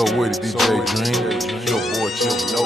So with it, DJ Dream, your boy Chip No.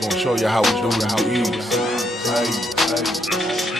Gonna show you how we do it, how we eat. Hey, hey.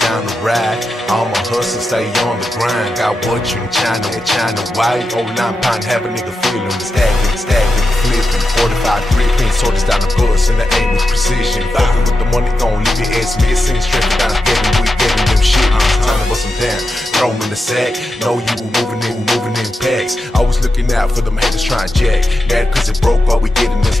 Down the ride. All my hustlers stay on the grind. Got what you in China, in China white. Old oh, line pound, have a nigga feeling stacking, stacking, flipping. 45 gripping, swords down the bus, and the aim with precision. Fucking with the money, gon' leave your ass missing. Straight down, getting, we getting them shit. Time to bust them down, throw 'em in the sack. Know you were moving in, moving in packs. Always looking out for them haters trying jack. Mad cause it broke, but we getting this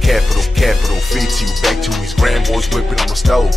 capital, capital. Fits you back to his grand boys whipping on the stove.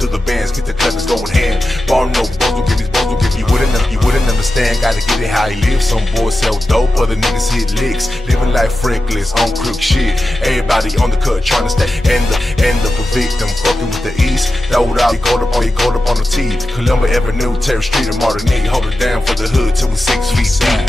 To the bands, get the cutters going hand. Bar no don't get these balls, don't you wouldn't, you wouldn't understand. Gotta get it how he lives. Some boys sell dope, other niggas hit licks. Living life freakless, on crook shit. Everybody on the cut trying to stay. End up, end up a victim, fucking with the east. Throw it out, you gold up on, you gold up on the teeth. Columbia Avenue, Terry Street, and Martinique. Hold it down for the hood till we six feet deep.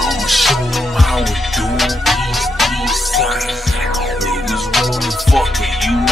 I'ma how we do east, east. Niggas wanna fuck it, you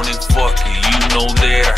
Niggas wanna fuck it, you know there.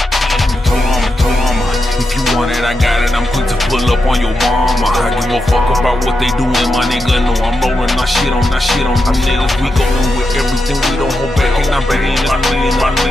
Drama, drama. If you want it, I got it. I'm quick to pull up on your mama. I give a fuck about what they doing, my nigga. No, I'm rolling, I shit on, I shit on them niggas. We going with everything, we don't hold back. And I'm betting.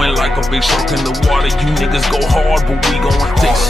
I like a big shark in the water. You niggas go hard, but we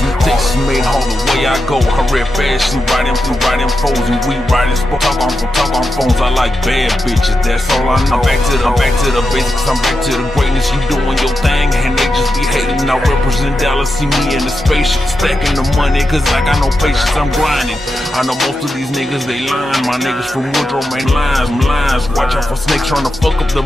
some, take some made hard the way I go. I rap fast, she riding through riding foes, and we riding spoke. Talk on talk on phones. I like bad bitches, that's all I know. I'm back to the, I'm back to the basics. I'm back to the greatness. You doing your thing, and they just be hating. I represent Dallas, see me in the spaceship, stacking the money, cause I got no patience. I'm grinding. I know most of these niggas they lying. My niggas from Woodrow main lines, lines. Watch out for snakes trying to fuck up the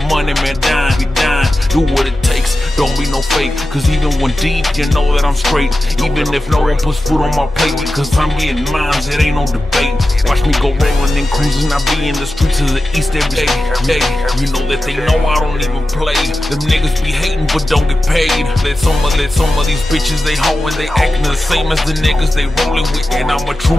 money, man. Dying, be dying. Do what it takes. Don't be no fake, cause even when deep, you know that I'm straight. Even if no one puts food on my plate, because I'm getting mines, it ain't no debate. Watch me go rolling and cruising, I be in the streets of the east every day. Hey, you know that they know I don't even play. Them niggas be hating, but don't get paid. Let some of, let some of these bitches they hoeing, they acting the same as the niggas they rolling with. And I'm a true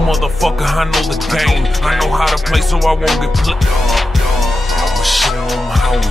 motherfucker, I know the game. I know how to play, so I won't get played. I'ma show 'em how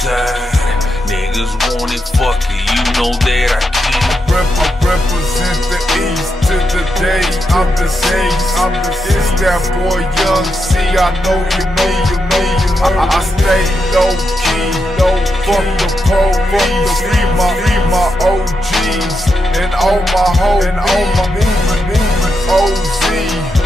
side. Niggas want it, fuck it, you know that I keep. Rep- represent the east to the day I'm the same. I'm the It's that boy Young C. I know you know you know you know. I, I stay low key, low fuck the police. Free my free my OGs and all my hoes and all my movement movement OZ.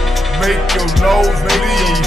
Make your nose bleed.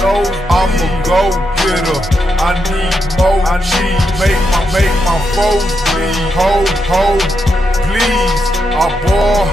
I'm a go getter. I need more cheese. Make my make my foes bleed. Ho ho, please. I bore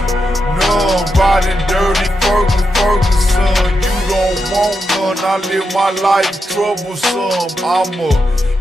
none riding dirty Ferguson Ferguson. You don't want none. I live my life troublesome. I'm a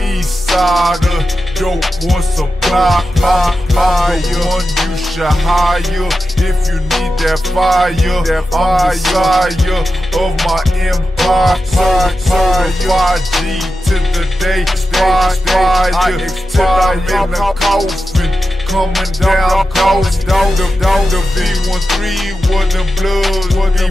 east sider. Dope one supply. I'm the one you should hire if you need that fire. That fire of my empire. Certified G to the day. Stay, stay, till I'm in the coffin. Coming down, coast down the down the V13 where the blood where the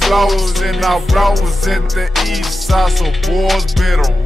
flows and I represent the east side, so boys better